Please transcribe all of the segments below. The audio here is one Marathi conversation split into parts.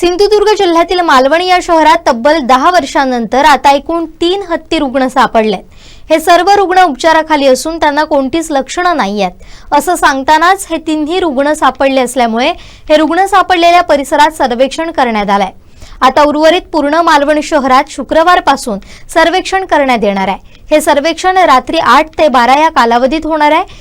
सिंधुदुर्ग जिल्ह्यातील मालवणी या शहरात तब्बल दहा वर्षांनंतर आता एकूण तीन हत्ती रुग्ण सापडलेत. हे सर्व रुग्ण उपचाराखाली असून त्यांना कोणतीच लक्षणं नाही आहेत. असं सांगतानाच हे तिन्ही रुग्ण सापडले असल्यामुळे हे रुग्ण सापडलेल्या परिसरात सर्वेक्षण करण्यात आलं आहे आता उर्वरित पूर्ण मालवण शहरात शुक्रवारपासून सर्वेक्षण करण्यात येणार आहे. हे सर्वेक्षण रात्री आठ ते बारा या कालावधीत होणार आहे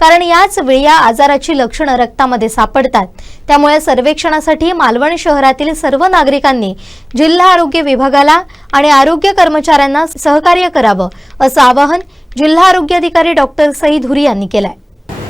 कारण याच वेळी या आजाराची लक्षणं रक्तामध्ये सापडतात. त्यामुळे सर्वेक्षणासाठी मालवण शहरातील सर्व नागरिकांनी जिल्हा आरोग्य विभागाला आणि आरोग्य कर्मचाऱ्यांना सहकार्य करावं असं आवाहन जिल्हा आरोग्य अधिकारी डॉक्टर सई धुरी यांनी केलंय.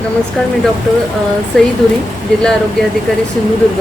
नमस्कार मी डॉक्टर सई धुरी जिल्हा आरोग्य अधिकारी सिंधुदुर्ग.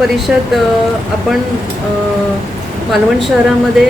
परिषद आपण मालवण शहरामध्ये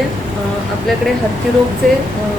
आपल्याकडे हत्तीरोगचे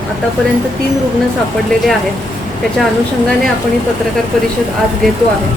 आतापर्यंत तीन रुग्ण सापडलेले आहेत. त्याच्या अनुषंगाने आपण ही पत्रकार परिषद आज घेतो आहे.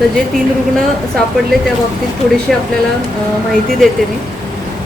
तर जे तीन रुग्ण सापडले त्या बाबतीत थोडीशी आपल्याला माहिती देते मी.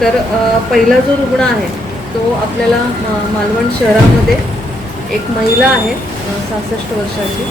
तर पहिला जो रुग्ण आहे तो आपल्याला मालवण शहरामध्ये एक महिला आहे सहासष्ट वर्षाची.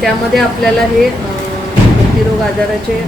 त्यामध्ये आपल्याला हे हत्तीरोग आजाराचे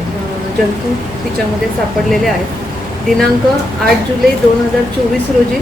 जंतू तिच्यामध्ये सापडलेले आहेत. दिनांक आठ जुलै दोन हजार चोवीस रोजी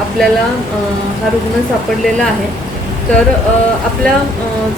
आपल्याला हा रुग्ण सापडलेला आहे. तर आपला आपल्या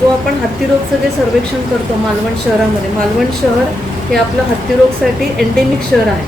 जो आपण हत्तीरोगचं जे सर्वेक्षण करतो मालवण शहरामध्ये मालवण शहर हे आपलं हत्तीरोगसाठी एंडेमिक शहर आहे.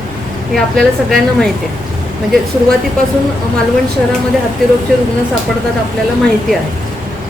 हे आपल्याला सगळ्यांना माहिती आहे. म्हणजे सुरुवातीपासून मालवण शहरामध्ये हत्तीरोगचे रुग्ण सापडतात आपल्याला माहिती आहे.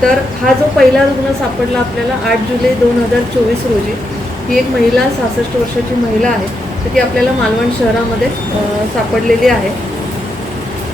तर हा जो पहिला रुग्ण सापडला आपल्याला आठ जुलै दोन हजार चोवीस रोजी ही एक महिला सहासष्ट वर्षाची महिला आहे तर ती आपल्याला मालवण शहरामध्ये सापडलेली आहे.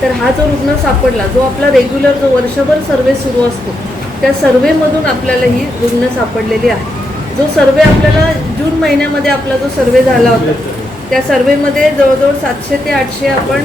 तर हा जो रुग्ण सापडला जो आपला रेग्युलर जो वर्षभर सर्वे सुरू असतो त्या सर्वेमधून आपल्याला ही रुग्ण सापडलेली आहे. जो सर्वे आपल्याला जून महिन्यामध्ये आपला जो सर्वे झाला होता त्या सर्वेमध्ये जवळजवळ सातशे ते आठशे आपण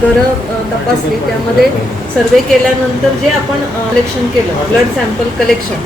घरं तपासली. त्यामध्ये सर्वे केल्यानंतर जे आपण कलेक्शन केलं ब्लड सॅम्पल कलेक्शन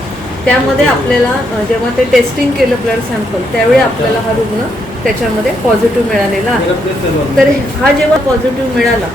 त्यामध्ये आपल्याला जेव्हा ते टेस्टिंग केलं ब्लड सॅम्पल त्यावेळी आपल्याला हा रुग्ण त्याच्यामध्ये पॉझिटिव्ह मिळालेला आहे. तर हा जेव्हा पॉझिटिव्ह मिळाला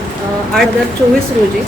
आठ हजार चोवीस रोजी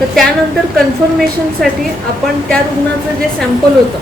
तर त्यानंतर कन्फर्मेशनसाठी आपण त्या रुग्णाचं जे सॅम्पल होतं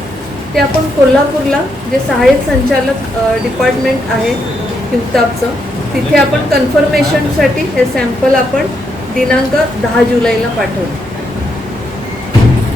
ते आपण कोल्हापूरला जे सहाय्यक संचालक डिपार्टमेंट आहे हिवतापचं तिथे आपण कन्फर्मेशनसाठी हे सॅम्पल आपण दिनांक दहा जुलैला पाठवलं.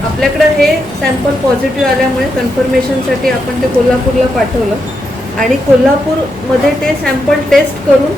आपल्याकडं हे सॅम्पल पॉझिटिव्ह आल्यामुळे कन्फर्मेशनसाठी आपण ते कोल्हापूरला पाठवलं. आणि कोल्हापूरमध्ये ते सॅम्पल टेस्ट करून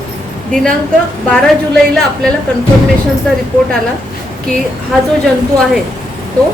दिनांक बारा जुलैला आपल्याला कन्फर्मेशनचा रिपोर्ट आला की हा जो जंतू आहे तो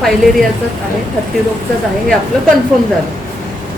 फायलेरियाचाच आहे हत्तीरोगचाच आहे हे आपलं कन्फर्म झालं.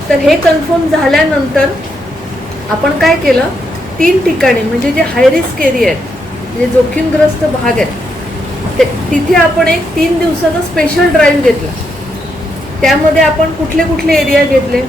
तर हे कन्फर्म झाल्यानंतर आपण काय केलं? तीन ठिकाणी म्हणजे जे हाय रिस्क एरिया आहेत जे जोखीमग्रस्त भाग आहेत ते तिथे आपण एक तीन दिवसाचा स्पेशल ड्राईव्ह घेतला. त्यामध्ये आपण कुठले कुठले एरिया घेतले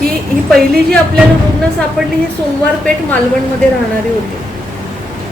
की ही पहिली जी आपल्याला रुग्ण सापडली ही सोमवार पेठ मालवणमध्ये राहणारी होती.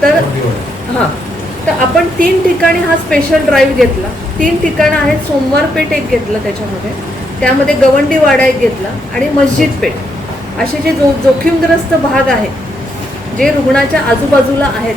तर हां. तर आपण तीन ठिकाणी हा स्पेशल ड्राईव्ह घेतला. तीन ठिकाणं आहेत सोमवार पेठ एक घेतलं त्याच्यामध्ये. त्यामध्ये गवंडीवाडा एक घेतला आणि मस्जिद पेठ. असे जे जो जोखीमग्रस्त भाग आहेत जे रुग्णाच्या आजूबाजूला आहेत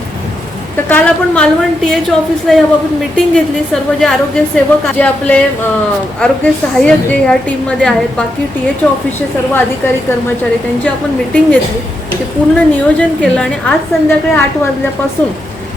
तर काल आपण मालवण टी एच ऑफिसला याबाबत मिटिंग घेतली. सर्व जे आरोग्य सेवक जे आपले आरोग्य सहाय्यक जे ह्या टीममध्ये आहेत बाकी टी एच ऑफिसचे सर्व अधिकारी कर्मचारी त्यांची आपण मिटिंग घेतली. ते पूर्ण नियोजन केलं आणि आज संध्याकाळी आठ वाजल्यापासून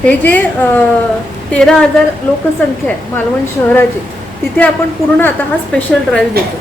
हे जे तेरा हजार लोकसंख्या आहे मालवण शहराची तिथे आपण पूर्ण आता हा स्पेशल ड्राईव्ह देतो.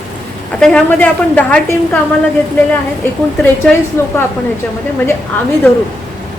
आता ह्यामध्ये आपण दहा टीम कामाला घेतलेल्या आहेत. एकूण त्रेचाळीस लोक आपण ह्याच्यामध्ये म्हणजे आम्ही धरू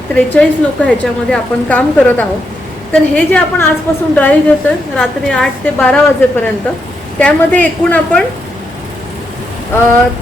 त्रेचाळीस लोक ह्याच्यामध्ये आपण काम करत आहोत. तर हे जे आपण आजपासून ड्राईव्ह घेतोय रात्री आठ ते बारा वाजेपर्यंत त्यामध्ये एकूण आपण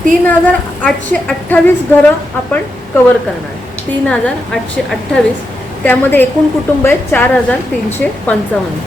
तीन हजार आठशे अठ्ठावीस घरं आपण कवर करणार. तीन हजार आठशे अठ्ठावीस. त्यामध्ये एकूण कुटुंब आहेत चार हजार तीनशे पंचावन्न.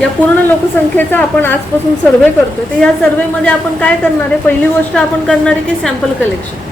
या पूर्ण लोकसंख्येचा आपण आजपासून सर्वे करतो तर या सर्वेमध्ये आपण काय करणार आहे? पहिली गोष्ट आपण करणार आहे की सॅम्पल कलेक्शन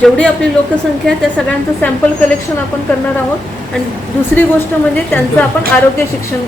जेवढी आपली लोकसंख्या आहे त्या सगळ्यांचं सॅम्पल कलेक्शन आपण करणार आहोत. आणि दुसरी गोष्ट म्हणजे त्यांचं आपण आरोग्य शिक्षण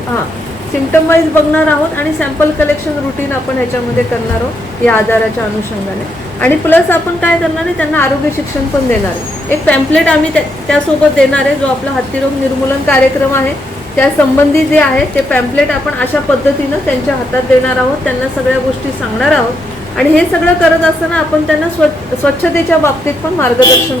हां सिमटम वाईज बघणार आहोत आणि सॅम्पल कलेक्शन रुटीन आपण ह्याच्यामध्ये करणार आहोत या आजाराच्या अनुषंगाने. आणि प्लस आपण काय करणार आहे त्यांना आरोग्य शिक्षण पण देणार आहे. एक पॅम्पलेट आम्ही त्या त्यासोबत देणार आहे जो आपला हत्तीरोग निर्मूलन कार्यक्रम आहे. त्या संबंधी जे आहे ते पॅम्पलेट आपण अशा पद्धतीनं त्यांच्या हातात देणार आहोत. त्यांना सगळ्या गोष्टी सांगणार आहोत. आणि हे सगळं करत असताना आपण त्यांना स्व स्वच्छतेच्या बाबतीत पण मार्गदर्शन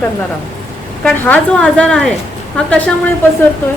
करणार आहोत. कारण हा जो आजार आहे हा कशामुळे पसरतोय?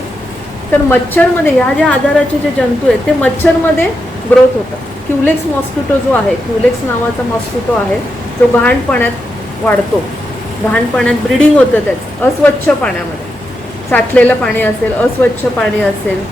तर मच्छरमध्ये ह्या ज्या आजाराचे जे जंतू आहेत ते मच्छरमध्ये ग्रोथ होतात. क्युलेक्स मॉस्किटो जो आहे क्युलेक्स नावाचा मॉस्किटो आहे जो घाण पाण्यात वाढतो. घाण पाण्यात ब्रिडिंग होतं त्याचं अस्वच्छ पाण्यामध्ये. साठलेलं पाणी असेल अस्वच्छ पाणी असेल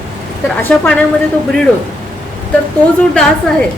तर अशा पाण्यामध्ये तो ब्रीड होतो. तर तो जो डास आहे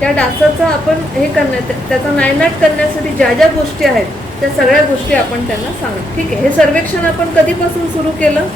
त्या डासाचं आपण हे करण्या त्याचा नायनाट करण्यासाठी ज्या ज्या गोष्टी आहेत त्या सगळ्या गोष्टी आपण त्यांना सांगू ठीक आहे हे सर्वेक्षण आपण कधीपासून सुरू केलं?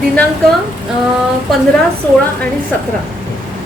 दिनांक पंधरा सोळा आणि सतरा.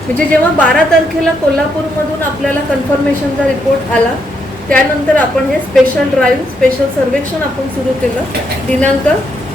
म्हणजे जेव्हा बारा तारखेला कोल्हापूरमधून आपल्याला कन्फर्मेशनचा रिपोर्ट आला त्यानंतर आपण हे स्पेशल ड्राईव्ह स्पेशल सर्वेक्षण आपण सुरू केलं. दिनांक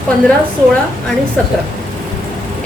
पंधरा सोळा आणि सतरा.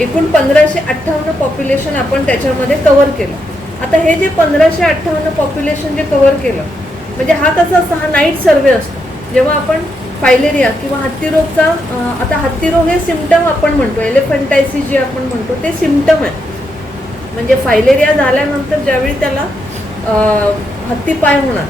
एकूण पंधराशे अठ्ठावन्न पॉप्युलेशन आपण त्याच्यामध्ये कवर केलं. आता हे जे पंधराशे अठ्ठावन्न पॉप्युलेशन जे कव्हर केलं म्हणजे हा कसा असतो? हा नाईट सर्वे असतो. जेव्हा आपण फायलेरिया किंवा हत्तीरोगचा आता हत्तीरोग हे सिमटम आपण म्हणतो. एलिफंटायसिस जे आपण म्हणतो ते सिमटम आहे. म्हणजे फायलेरिया झाल्यानंतर ज्यावेळी त्याला हत्ती हत्तीपाय होणार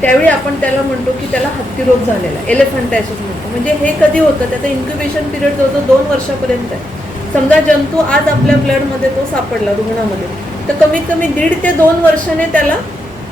त्यावेळी आपण त्याला म्हणतो की त्याला हत्तीरोग झालेला एलिफंटायसिस म्हणतो. म्हणजे हे कधी होतं? त्याचं इन्क्युबेशन पिरियड जवळजवळ दोन वर्षापर्यंत आहे. समजा जंतू आज आपल्या ब्लडमध्ये तो सापडला रुग्णामध्ये. तर कमीत कमी दीड ते दोन वर्षाने त्याला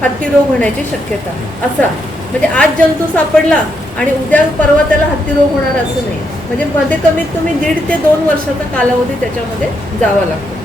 हत्ती रोग होण्याची शक्यता आहे. म्हणजे आज जंतू सापडला आणि उद्या परवा त्याला हत्तीरोग होणार असं नाही. म्हणजे मध्ये कमीत कमी दीड ते दोन वर्षाचा कालावधी त्याच्यामध्ये जावा लागतो.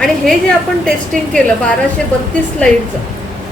आणि हे जे आपण टेस्टिंग केलं बाराशे बत्तीस स्लाईडचं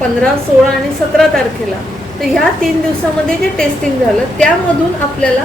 पंधरा सोळा आणि सतरा तारखेला तर ह्या तीन दिवसामध्ये जे टेस्टिंग झालं त्यामधून आपल्याला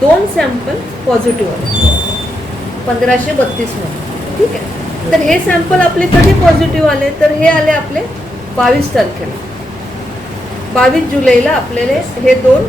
दोन सॅम्पल पॉझिटिव्ह आले. पंधराशे बत्तीसमध्ये ठीक आहे? तर हे सॅम्पल आपले कधी पॉझिटिव्ह आले? तर हे आले आपले बावीस तारखेला. बावीस जुलैला आपल्याला हे दोन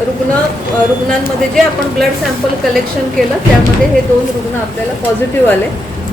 रुग्ण रुग्णांमध्ये जे आपण ब्लड सॅम्पल कलेक्शन केलं त्यामध्ये हे दोन रुग्ण आपल्याला पॉझिटिव्ह आले.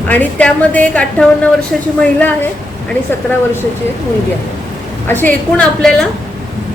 आणि त्यामध्ये एक अठ्ठावन्न वर्षाची महिला आहे आणि सतरा वर्षाची एक मुलगी आहे. असे एकूण आपल्याला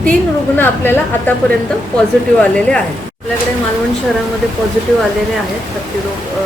तीन रुग्ण आपल्याला आतापर्यंत पॉझिटिव्ह आलेले आहेत. आपल्याकडे मालवण शहरामध्ये पॉझिटिव्ह आलेले आहेत हत्तीरोग अ,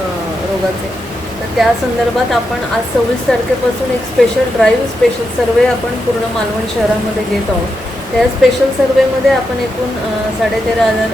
रोगाचे. तर त्या संदर्भात आपण आज सव्वीस तारखेपासून एक स्पेशल ड्राईव्ह स्पेशल सर्वे आपण पूर्ण मालवण शहरामध्ये घेत आहोत. त्या स्पेशल सर्वेमध्ये आपण एकूण साडेतेरा हजार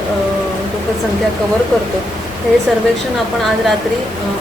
लोकसंख्या कवर करतो. हे सर्वेक्षण आपण आज रात्री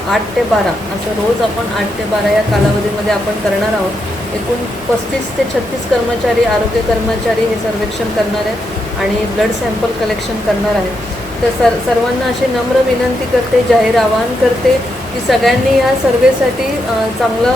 आठ ते बारा असं रोज आपण आठ ते बारा या कालावधीमध्ये आपण करणार आहोत. एकूण पस्तीस ते छत्तीस कर्मचारी आरोग्य कर्मचारी हे सर्वेक्षण करणार आहेत आणि ब्लड सॅम्पल कलेक्शन करणार आहेत. तर सर सर्वांना अशी नम्र विनंती करते जाहीर आवाहन करते. की सगळ्यांनी या सर्वेसाठी चांगलं चांगला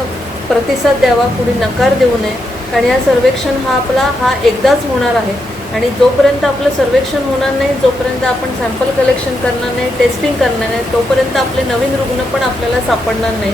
प्रतिसाद द्यावा कुणी नकार देऊ नये. कारण या सर्वेक्षण हा आपला हा एकदाच होणार आहे. आणि जोपर्यंत आपलं सर्वेक्षण होणार नाही जोपर्यंत आपण सॅम्पल कलेक्शन करणार नाही टेस्टिंग करणार नाही तोपर्यंत आपले नवीन रुग्ण पण आपल्याला सापडणार नाही.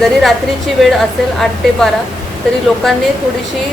जरी रात्रीची वेळ असेल आठ ते बारा तरी लोकांनी थोडीशी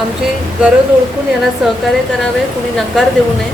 आमची गरज ओळखून याला सहकार्य करावे कुणी नकार देऊ नये.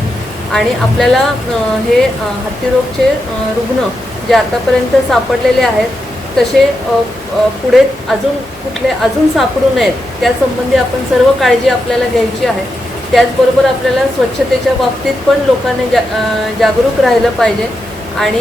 आणि आपल्याला हे हत्तीरोगचे रुग्ण जे आतापर्यंत सापडलेले आहेत तसे पुढे अजून कुठले अजून सापडू नयेत. त्यासंबंधी आपण सर्व काळजी आपल्याला घ्यायची आहे. त्याचबरोबर आपल्याला स्वच्छतेच्या बाबतीत पण लोकांनी जा जागरूक राहिलं पाहिजे आणि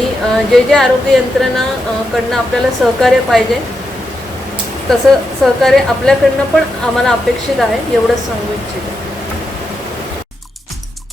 जे जे आरोग्य यंत्रणा कडनं आपल्याला सहकार्य पाहिजे तसं सहकार्य आपल्याकडनं पण आम्हाला अपेक्षित आहे एवढंच सांगू इच्छिते.